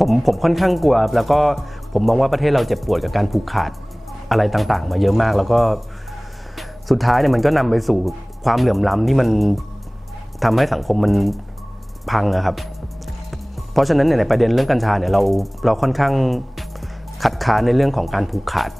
ผมผมค่อนข้างกลัว แล้วก็ผมมองว่าประเทศเราเจ็บปวดกับการผูกขาดอะไรต่างๆ มาเยอะมาก แล้วก็สุดท้ายเนี่ยมันก็นำไปสู่ความเหลื่อมล้ำที่มันทำให้สังคมมันพังอะครับ เพราะฉะนั้นเนี่ยในประเด็นเรื่องกัญชาเนี่ยเราเราค่อนข้างขัดค้านในเรื่องของการผูกขาด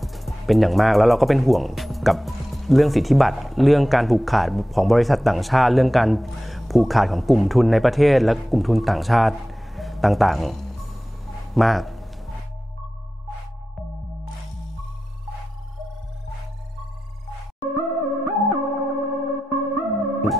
เป็นอย่างมาก แล้วเราก็เป็นห่วงกับเรื่องสิทธิบัตร เรื่องการผูกขาดของบริษัทต่างชาติ เรื่องการ ผูกขาดของกลุ่มทุนในประเทศและกลุ่มทุนต่างชาติต่างๆมาก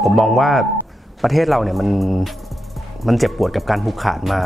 ผมมองว่าประเทศเราเนี่ยมันมันเจ็บปวดกับการผูกขาดมา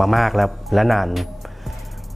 มามากแล้วและนาน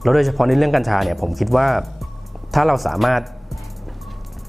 แล้วโดยเฉพาะในเรื่องกัญชาเนี่ยผมคิดว่าถ้าเราสามารถ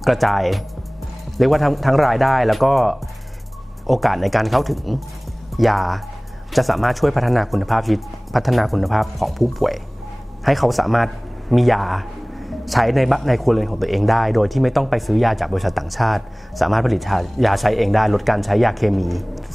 กระจาย เรียกว่าทั้งทั้งรายได้แล้วก็ โอกาสในการเข้าถึงยาจะสามารถช่วยพัฒนาคุณภาพชีวิตพัฒนาคุณภาพของผู้ป่วย ให้เขาสามารถมียาใช้ในบในครัวเรือนของตัวเองได้ โดยที่ไม่ต้องไปซื้อยาจากบริษัทต่างชาติ สามารถผลิตยาใช้เองได้ลดการใช้ยาเคมี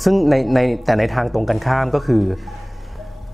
ซึ่งในในแต่ในทางตรงกันข้ามก็คือ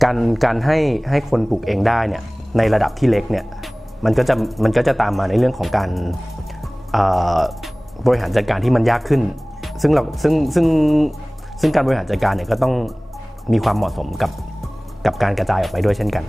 การการให้ให้คนปลูกเองได้เนี่ยในระดับที่เล็กเนี่ยมันก็จะมันก็จะตามมาในเรื่องของการบริหารจัดการที่มันยากขึ้น ซึ่งเราซึ่งซึ่งซึ่งการบริหารจัดการเนี่ยก็ต้องมีความเหมาะสมกับกับการกระจายออกไปด้วยเช่นกัน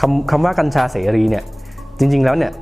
คำคำว่ากัญชาเสรีเนี่ยจริง ๆแล้วเนี่ย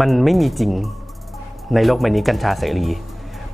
มันไม่มีจริงในโลกใบนี้กัญชาเสรี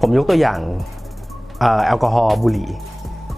ผมยกตัวอย่างแอลกอฮอล์บุหรี่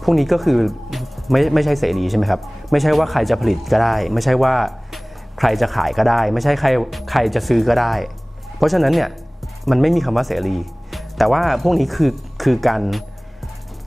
พวกนี้ก็คือไม่ไม่ใช่เสรีใช่ไหมครับ ไม่ใช่ว่าใครจะผลิตก็ได้ ไม่ใช่ว่า ใครจะขายก็ได้ ไม่ใช่ใครใครจะซื้อก็ได้ เพราะฉะนั้นเนี่ยมันไม่มีคำว่าเสรี แต่ว่าพวกนี้คือคือการ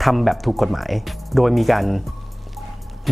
ทำแบบถูกกฎหมาย โดยมีการ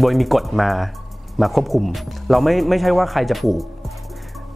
โดยมีกฎมามาควบคุม เราไม่ไม่ใช่ว่าใครจะปลูก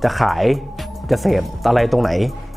จะขายจะเสพอะไรตรงไหน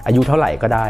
อายุเท่าไหร่ก็ได้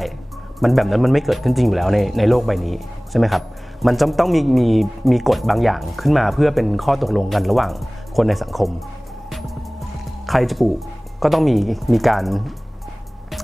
มันแบบนั้นมันไม่เกิดขึ้นจริงอยู่แล้วในในโลกใบนี้ใช่ไหมครับ มันจำต้องมีมีมีกฎบางอย่างขึ้นมาเพื่อเป็นข้อตกลงกันระหว่างคนในสังคม ใครจะปลูกก็ต้องมีมีการ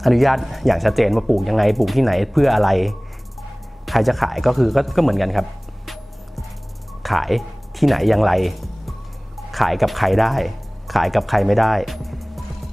อนุญาตอย่างชัดเจนว่าปลูกยังไงปลูกที่ไหนเพื่ออะไร ใครจะขายก็คือก็ก็เหมือนกันครับ ขายที่ไหนอย่างไร ขายกับใครได้ ขายกับใครไม่ได้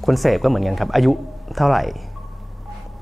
คนเสพก็เหมือนกันครับ อายุเท่าไหร่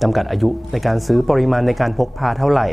จำกัดอายุในการซื้อปริมาณในการพกพาเท่าไหร่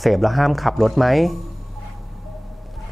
เสพแล้วห้ามขับรถไหม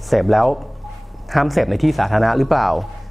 เสพแล้วห้ามเสพในที่สาธารณะหรือเปล่า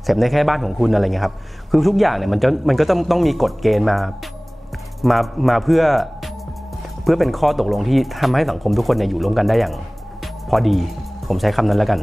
เสพในแค่บ้านของคุณอะไรเงี้ยครับคือทุกอย่างเนี่ยมันจะมันก็ต้องต้องมีกฎเกณฑ์มามามาเพื่อเพื่อเป็นข้อตกลงที่ทำให้สังคมทุกคนเนี่ยอยู่ร่วมกันได้อย่างพอดี ผมใช้คำนั้นแล้วกัน